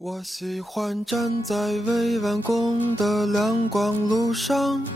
我喜欢站在未完工的亮光路上，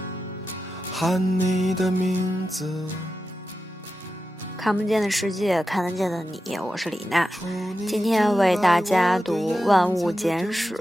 喊你的名字。看不见的世界，看得见的你，我是李娜。今天为大家读《万物简史》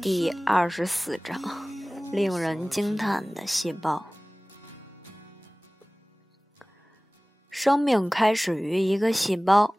第二十四章，令人惊叹的细胞。生命开始于一个细胞，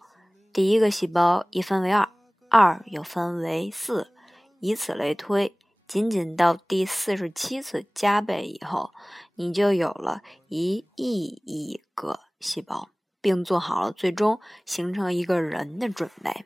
第一个细胞一分为二。二又分为四，以此类推，仅仅到第四十七次加倍以后，你就有了一亿亿个细胞，并做好了最终形成一个人的准备。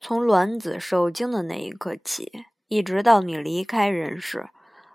从卵子受精的那一刻起，一直到你离开人世，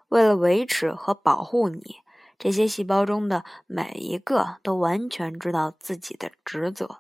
为了维持和保护你，这些细胞中的每一个都完全知道自己的职责。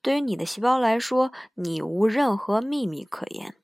对于你的细胞来说，你无任何秘密可言。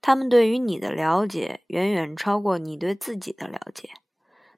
他们对于你的了解远远超过你对自己的了解。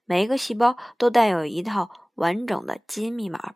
每一个细胞都带有一套完整的基因密码，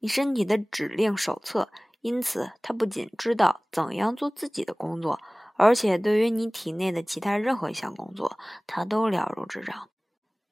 你身体的指令手册。因此，它不仅知道怎样做自己的工作，而且对于你体内的其他任何一项工作，它都了如指掌。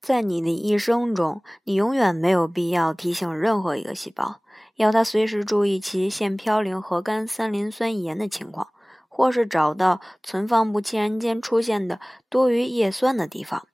在你的一生中，你永远没有必要提醒任何一个细胞。要它随时注意其腺嘌呤核苷三磷酸盐的情况，或是找到存放不期然间出现的多余叶酸的地方。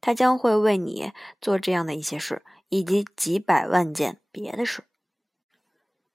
它将会为你做这样的一些事，以及几百万件别的事。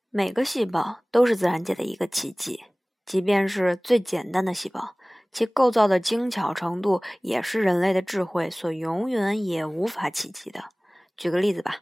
每个细胞都是自然界的一个奇迹，即便是最简单的细胞，其构造的精巧程度也是人类的智慧所永远也无法企及的。举个例子吧。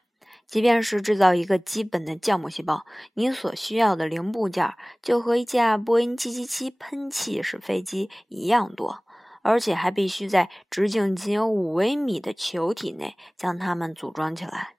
即便是制造一个基本的酵母细胞，你所需要的零部件就和一架波音777喷气式飞机一样多，而且还必须在直径仅有五微米的球体内将它们组装起来。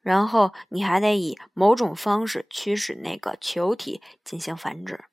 然后你还得以某种方式驱使那个球体进行繁殖。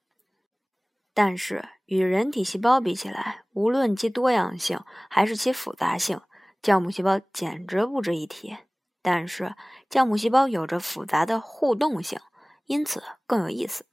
但是与人体细胞比起来，无论其多样性还是其复杂性，酵母细胞简直不值一提。但是酵母细胞有着复杂的互动性，因此更有意思。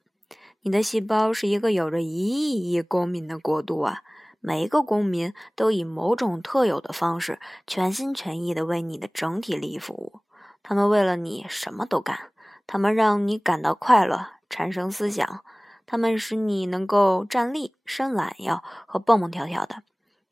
你的细胞是一个有着一亿亿公民的国度啊！每一个公民都以某种特有的方式，全心全意地为你的整体利益服务。他们为了你什么都干，他们让你感到快乐，产生思想，它们使你能够站立、伸懒腰和蹦蹦跳跳的。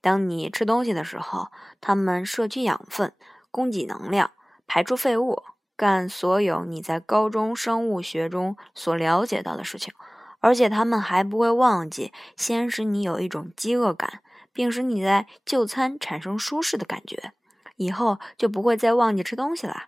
当你吃东西的时候，它们摄取养分，供给能量。排出废物，干所有你在高中生物学中所了解到的事情，而且他们还不会忘记先使你有一种饥饿感，并使你在就餐产生舒适的感觉，以后就不会再忘记吃东西了。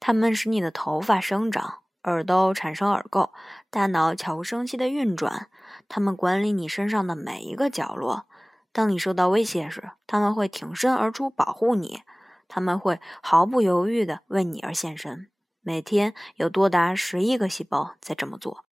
他们使你的头发生长，耳朵产生耳垢，大脑悄无声息地运转。他们管理你身上的每一个角落。当你受到威胁时，他们会挺身而出保护你。他们会毫不犹豫地为你而献身。每天有多达十亿个细胞在这么做。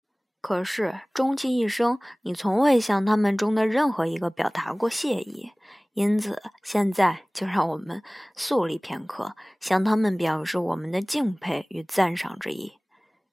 可是终其一生，你从未向他们中的任何一个表达过谢意。因此，现在就让我们肃立片刻，向他们表示我们的敬佩与赞赏之意。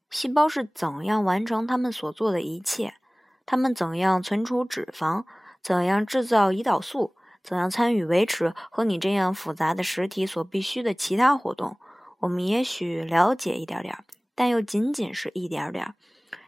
细胞是怎样完成他们所做的一切？他们怎样存储脂肪？怎样制造胰岛素？怎样参与维持和你这样复杂的实体所必须的其他活动？我们也许了解一点点，但又仅仅是一点点。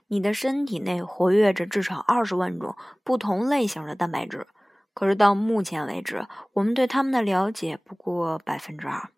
你的身体内活跃着至少二十万种不同类型的蛋白质，可是到目前为止，我们对它们的了解不过百分之二。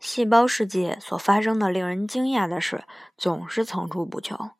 细胞世界所发生的令人惊讶的事总是层出不穷。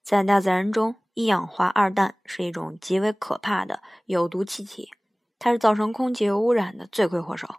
在大自然中，一氧化二氮是一种极为可怕的有毒气体。它是造成空气污染的罪魁祸首。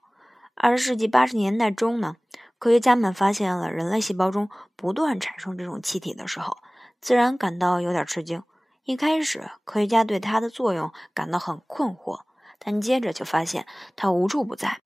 二十世纪八十年代中呢，科学家们发现了人类细胞中不断产生这种气体的时候，自然感到有点吃惊。一开始，科学家对它的作用感到很困惑，但接着就发现它无处不在，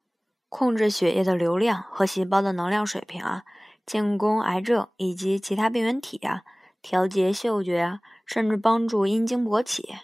控制血液的流量和细胞的能量水平啊，进攻癌症以及其他病原体啊，调节嗅觉啊，甚至帮助阴茎勃起。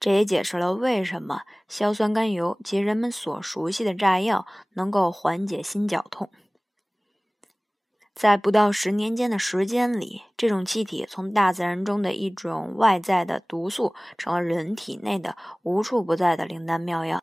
这也解释了为什么硝酸甘油及人们所熟悉的炸药能够缓解心绞痛。在不到十年间的时间里，这种气体从大自然中的一种外在的毒素，成了人体内的无处不在的灵丹妙药。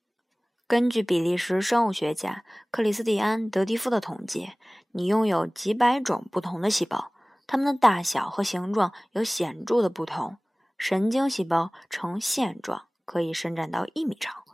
根据比利时生物学家克里斯蒂安·德蒂夫的统计，你拥有几百种不同的细胞，它们的大小和形状有显著的不同。神经细胞呈线状，可以伸展到一米长；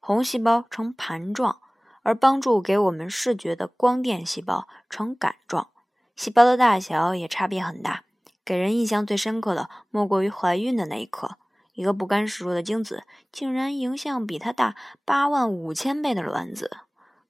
红细胞呈盘状，而帮助给我们视觉的光电细胞呈杆状。细胞的大小也差别很大，给人印象最深刻的莫过于怀孕的那一刻。一个不甘示弱的精子，竟然迎向比它大八万五千倍的卵子。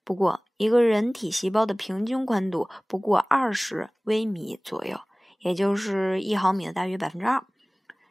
不过，一个人体细胞的平均宽度不过二十微米左右，也就是一毫米的大约百分之二，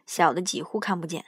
小的几乎看不见，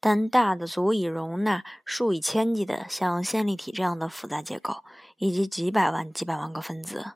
但大的足以容纳数以千计的像线粒体这样的复杂结构，以及几百万、几百万个分子。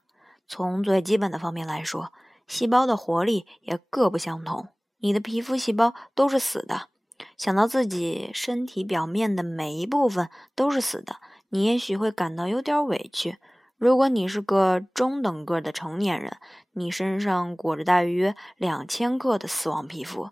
从最基本的方面来说，细胞的活力也各不相同。你的皮肤细胞都是死的。想到自己身体表面的每一部分都是死的，你也许会感到有点委屈。如果你是个中等个的成年人，你身上裹着大约两千克的死亡皮肤，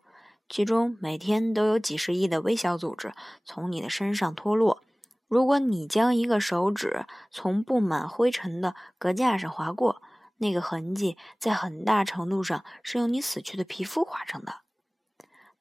其中每天都有几十亿的微小组织从你的身上脱落。如果你将一个手指从布满灰尘的隔架上划过，那个痕迹在很大程度上是用你死去的皮肤划成的。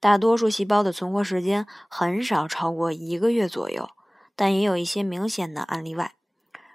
大多数细胞的存活时间很少超过一个月左右，但也有一些明显的案例外。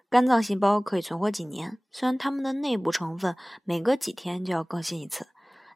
肝脏细胞可以存活几年，虽然它们的内部成分每隔几天就要更新一次。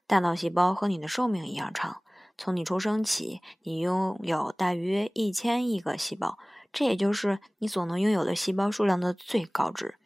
大脑细胞和你的寿命一样长，从你出生起，你拥有大约一千亿个细胞，这也就是你所能拥有的细胞数量的最高值。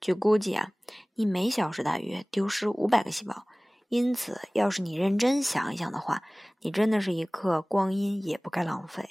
据估计啊，你每小时大约丢失五百个细胞。因此，要是你认真想一想的话，你真的是一刻光阴也不该浪费。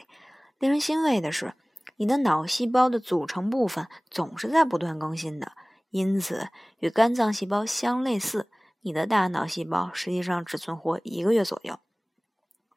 令人欣慰的是，你的脑细胞的组成部分总是在不断更新的，因此与肝脏细胞相类似。你的大脑细胞实际上只存活一个月左右。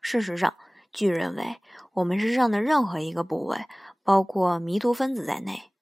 事实上，据认为，我们身上的任何一个部位，包括迷途分子在内，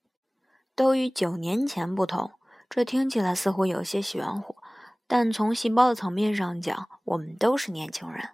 都与九年前不同。这听起来似乎有些玄乎。但从细胞的层面上讲，我们都是年轻人。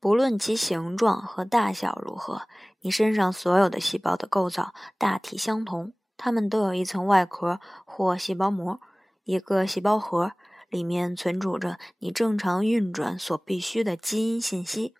不论其形状和大小如何，你身上所有的细胞的构造大体相同。它们都有一层外壳或细胞膜，一个细胞核，里面存储着你正常运转所必需的基因信息。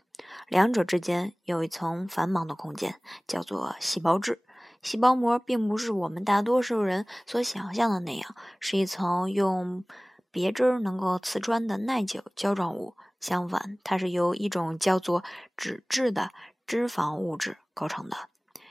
两者之间有一层繁忙的空间，叫做细胞质。细胞膜并不是我们大多数人所想象的那样，是一层用别针能够刺穿的耐久胶状物。相反，它是由一种叫做脂质的脂肪物质构成的。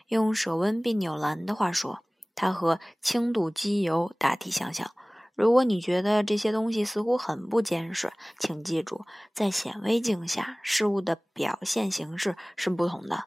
用舍温并纽兰的话说，它和轻度机油大体相像。如果你觉得这些东西似乎很不坚实，请记住，在显微镜下，事物的表现形式是不同的。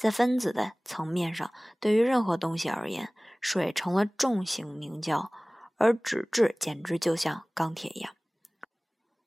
在分子的层面上，对于任何东西而言，水成了重型凝胶，而脂质简直就像钢铁一样。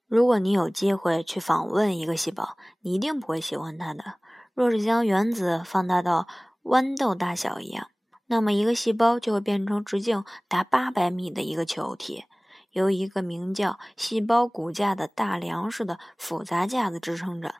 如果你有机会去访问一个细胞，你一定不会喜欢它的。若是将原子放大到豌豆大小一样，那么一个细胞就会变成直径达八百米的一个球体，由一个名叫细胞骨架的大梁式的复杂架子支撑着。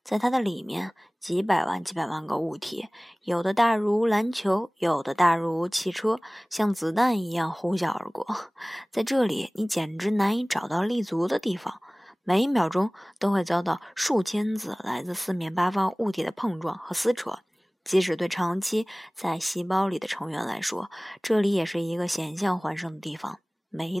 在它的里面，几百万、几百万个物体，有的大如篮球，有的大如汽车，像子弹一样呼啸而过。在这里，你简直难以找到立足的地方，每一秒钟都会遭到数千次来自四面八方物体的碰撞和撕扯。即使对长期在细胞里的成员来说，这里也是一个险象环生的地方。每一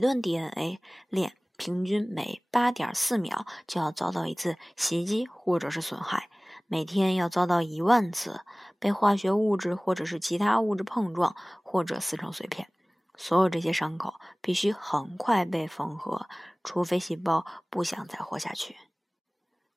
段 DNA 链。平均每八点四秒就要遭到一次袭击或者是损害，每天要遭到一万次被化学物质或者是其他物质碰撞或者撕成碎片。所有这些伤口必须很快被缝合，除非细胞不想再活下去。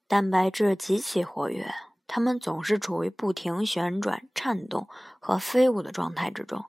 蛋白质极其活跃，它们总是处于不停旋转、颤动和飞舞的状态之中，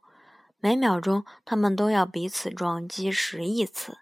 每秒钟它们都要彼此撞击十亿次。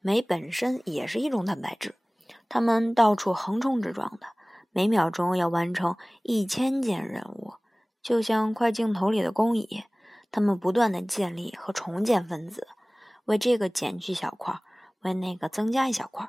酶本身也是一种蛋白质，它们到处横冲直撞的，每秒钟要完成一千件任务，就像快镜头里的工蚁。它们不断的建立和重建分子，为这个减去小块为那个增加一小块；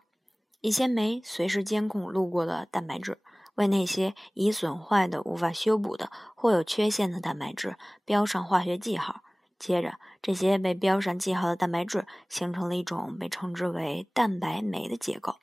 一些酶随时监控路过的蛋白质，为那些已损坏的、无法修补的或有缺陷的蛋白质标上化学记号。接着，这些被标上记号的蛋白质形成了一种被称之为蛋白酶的结构，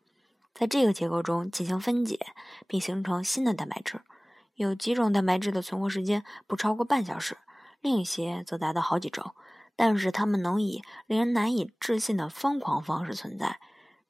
在这个结构中进行分解，并形成新的蛋白质。有几种蛋白质的存活时间不超过半小时，另一些则达到好几周，但是它们能以令人难以置信的疯狂方式存在。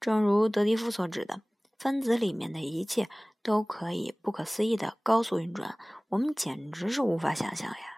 正如德迪夫所指的，分子里面的一切都可以不可思议的高速运转，我们简直是无法想象呀。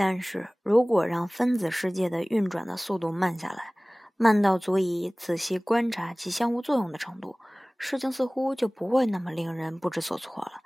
但是如果让分子世界的运转的速度慢下来，慢到足以仔细观察其相互作用的程度，事情似乎就不会那么令人不知所措了。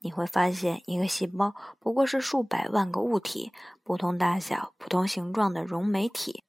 你会发现，一个细胞不过是数百万个物体、不同大小、不同形状的溶酶体、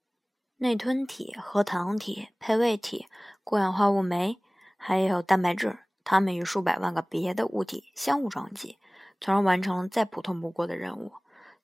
内吞体、核糖体、配位体、过氧化物酶，还有蛋白质，它们与数百万个别的物体相互撞击，从而完成再普通不过的任务。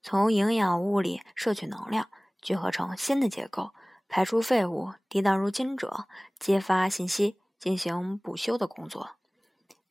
从营养物里摄取能量，聚合成新的结构，排出废物，抵挡入侵者，揭发信息，进行补修的工作。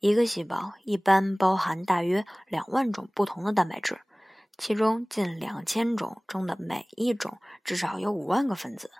一个细胞一般包含大约两万种不同的蛋白质，其中近两千种中的每一种至少有五万个分子。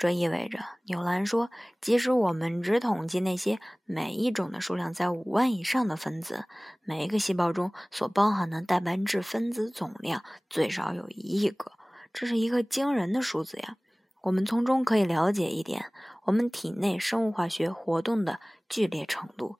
这意味着，纽兰说，即使我们只统计那些每一种的数量在五万以上的分子，每一个细胞中所包含的蛋白质分子总量最少有一亿个。这是一个惊人的数字呀！我们从中可以了解一点，我们体内生物化学活动的剧烈程度。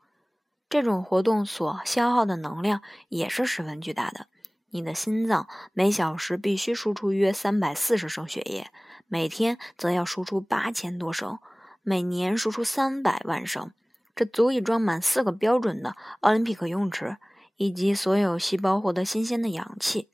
这种活动所消耗的能量也是十分巨大的。你的心脏每小时必须输出约三百四十升血液。每天则要输出八千多升，每年输出三百万升，这足以装满四个标准的奥林匹克游泳池，以及所有细胞获得新鲜的氧气。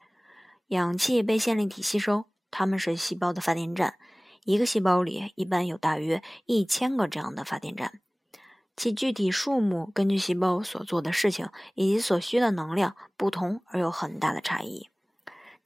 氧气被线粒体吸收，它们是细胞的发电站。一个细胞里一般有大约一千个这样的发电站，其具体数目根据细胞所做的事情以及所需的能量不同而有很大的差异。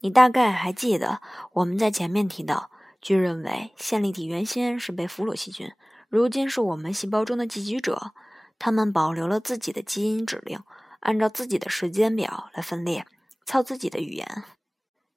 你大概还记得我们在前面提到。据认为，线粒体原先是被俘虏细菌，如今是我们细胞中的寄居者。他们保留了自己的基因指令，按照自己的时间表来分裂，操自己的语言。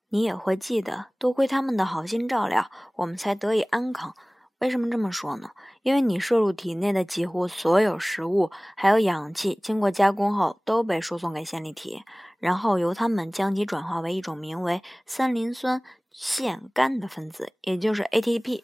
你也会记得，多亏他们的好心照料，我们才得以安康。为什么这么说呢？因为你摄入体内的几乎所有食物，还有氧气，经过加工后都被输送给线粒体，然后由它们将其转化为一种名为三磷酸。腺苷的分子，也就是 ATP。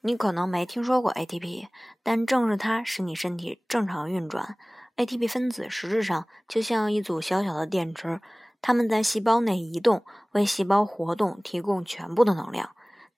你可能没听说过 ATP，但正是它使你身体正常运转。ATP 分子实质上就像一组小小的电池，它们在细胞内移动，为细胞活动提供全部的能量。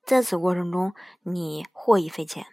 在此过程中，你获益匪浅。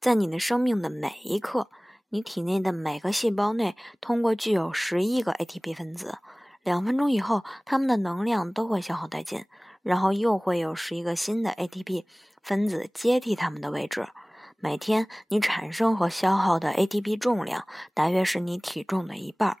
在你的生命的每一刻，你体内的每个细胞内通过具有十亿个 ATP 分子。两分钟以后，它们的能量都会消耗殆尽。然后又会有十一个新的 ATP 分子接替它们的位置。每天你产生和消耗的 ATP 重量大约是你体重的一半。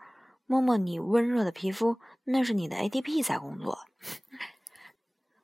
摸摸你温热的皮肤，那是你的 ATP 在工作。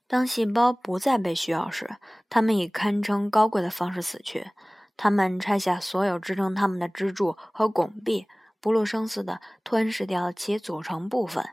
当细胞不再被需要时，它们以堪称高贵的方式死去。它们拆下所有支撑它们的支柱和拱壁，不露声色地吞噬掉其组成部分。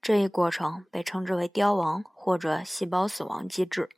这一过程被称之为凋亡或者细胞死亡机制。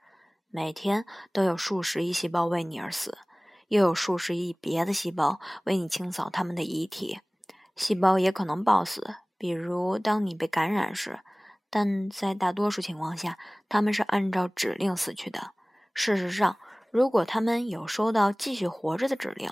每天都有数十亿细胞为你而死，又有数十亿别的细胞为你清扫它们的遗体。细胞也可能暴死，比如当你被感染时，但在大多数情况下，它们是按照指令死去的。事实上，如果它们有收到继续活着的指令，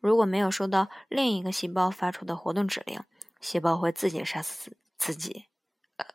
如果没有收到另一个细胞发出的活动指令，细胞会自己杀死自己。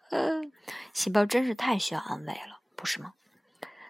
呃，细胞真是太需要安慰了，不是吗？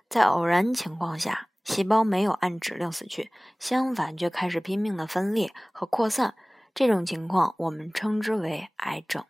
在偶然情况下，细胞没有按指令死去，相反却开始拼命的分裂和扩散。这种情况我们称之为癌症。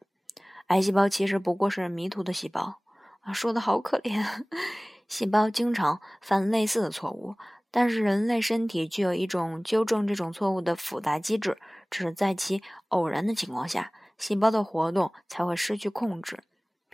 癌细胞其实不过是迷途的细胞啊，说的好可怜。细胞经常犯类似的错误，但是人类身体具有一种纠正这种错误的复杂机制，只是在其偶然的情况下，细胞的活动才会失去控制。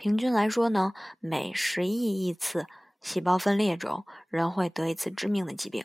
平均来说呢，每十亿亿次细胞分裂中，人会得一次致命的疾病。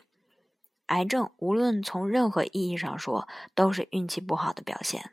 癌症无论从任何意义上说，都是运气不好的表现。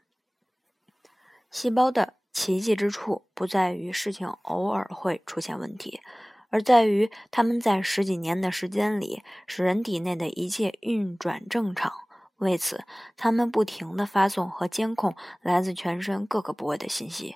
细胞的奇迹之处不在于事情偶尔会出现问题，而在于他们在十几年的时间里使人体内的一切运转正常。为此，他们不停地发送和监控来自全身各个部位的信息，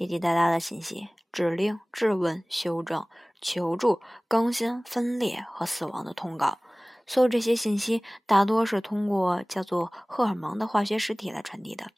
滴滴答答的信息、指令、质问、修正、求助、更新、分裂和死亡的通告。所有这些信息大多是通过叫做荷尔蒙的化学实体来传递的，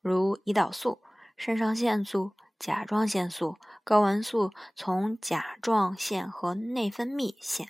如胰岛素。肾上腺素、甲状腺素、睾丸素从甲状腺和内分泌腺，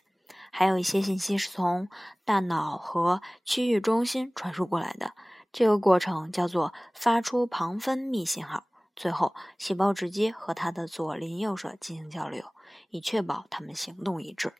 还有一些信息是从大脑和区域中心传输过来的。这个过程叫做发出旁分泌信号。最后，细胞直接和它的左邻右舍进行交流，以确保它们行动一致。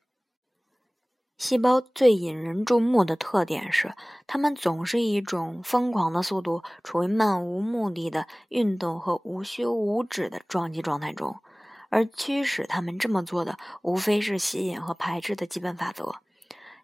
细胞最引人注目的特点是，它们总是一种疯狂的速度，处于漫无目的的运动和无休无止的撞击状态中，而驱使它们这么做的，无非是吸引和排斥的基本法则。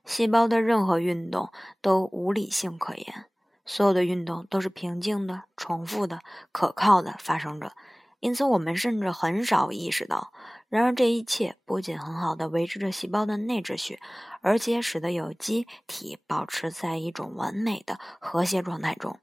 细胞的任何运动都无理性可言，所有的运动都是平静的、重复的、可靠的发生着。因此，我们甚至很少意识到。然而，这一切不仅很好的维持着细胞的内秩序，而且使得有机体保持在一种完美的和谐状态中。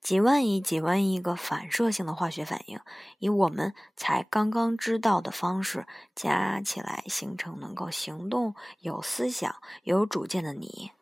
几万亿、几万亿个反射性的化学反应，以我们才刚刚知道的方式加起来，形成能够行动、有思想、有主见的你，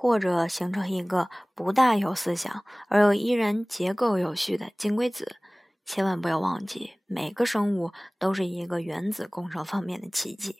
或者形成一个不大有思想而又依然结构有序的金龟子。千万不要忘记，每个生物都是一个原子工程方面的奇迹。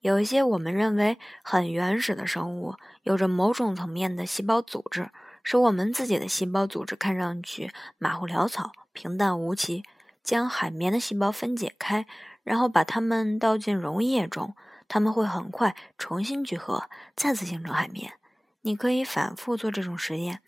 有一些我们认为很原始的生物，有着某种层面的细胞组织，使我们自己的细胞组织看上去马虎潦草、平淡无奇。将海绵的细胞分解开，然后把它们倒进溶液中，它们会很快重新聚合，再次形成海绵。你可以反复做这种实验，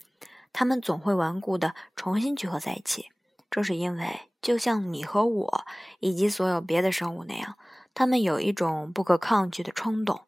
它们总会顽固地重新聚合在一起。这是因为，就像你和我以及所有别的生物那样，它们有一种不可抗拒的冲动，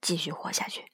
继续活下去。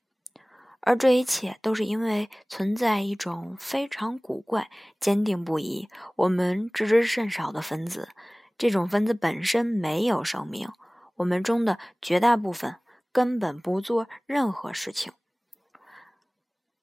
而这一切都是因为存在一种非常古怪、坚定不移、我们知之甚少的分子。这种分子本身没有生命，我们中的绝大部分根本不做任何事情。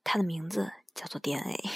它的名字。叫做 DNA。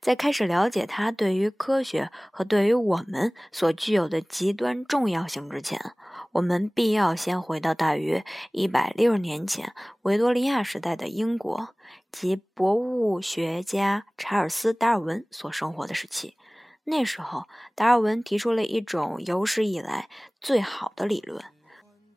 在开始了解它对于科学和对于我们所具有的极端重要性之前，我们必要先回到大约一百六十年前维多利亚时代的英国及博物学家查尔斯·达尔文所生活的时期。那时候，达尔文提出了一种有史以来最好的理论，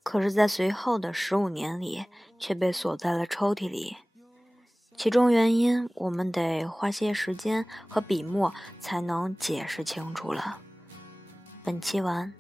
可是，在随后的十五年里却被锁在了抽屉里。其中原因，我们得花些时间和笔墨才能解释清楚了。本期完，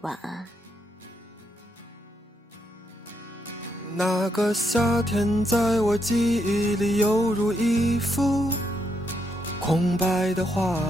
晚安。那个夏天，在我记忆里犹如一幅空白的画。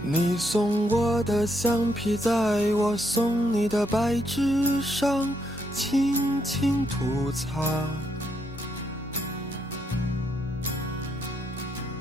你送我的橡皮，在我送你的白纸上。轻轻涂擦，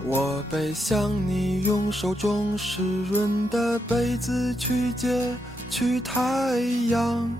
我背向你，用手中湿润的被子去接去太阳，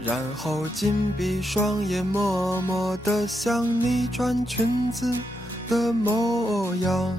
然后紧闭双眼，默默地想你穿裙子的模样。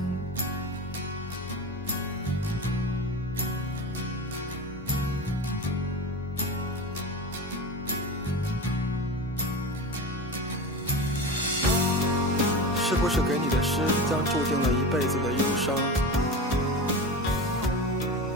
伤？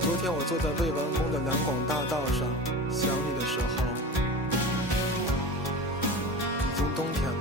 昨天我坐在未完工的两广大道上，想你的时候，已经冬天了。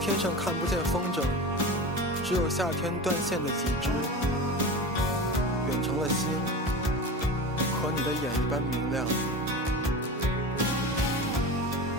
天上看不见风筝，只有夏天断线的几只。远成了星，和你的眼一般明亮。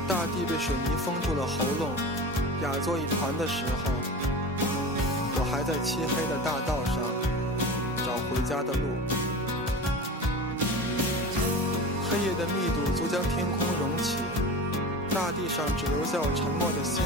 大地被水泥封住了喉咙，哑作一团的时候，我还在漆黑的大道上找回家的路。黑夜的密度足将天空融起，大地上只留下我沉默的心。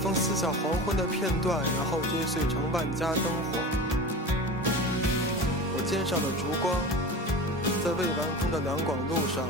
风撕下黄昏的片段，然后跌碎成万家灯火。我肩上的烛光，在未完工的两广路上，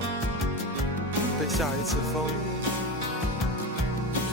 被下一次风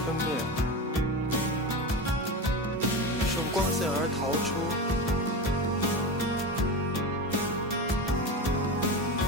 吞灭，顺光线而逃出。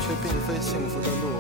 却并非幸福的路，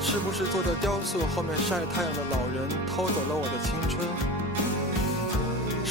是不是坐在雕塑后面晒太阳的老人偷走了我的青春？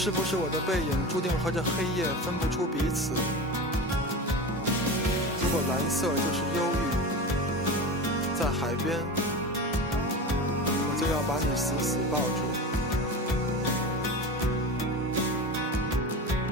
是不是我的背影注定和这黑夜分不出彼此？如果蓝色就是忧郁，在海边，我就要把你死死抱住。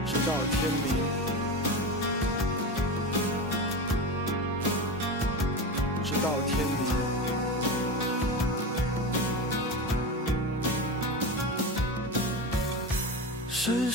直到天明，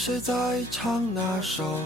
谁在唱那首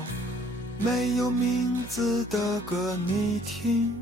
没有名字的歌？你听，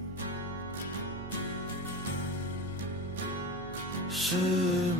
是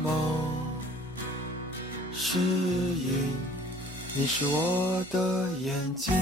梦，是影。你是我的眼睛。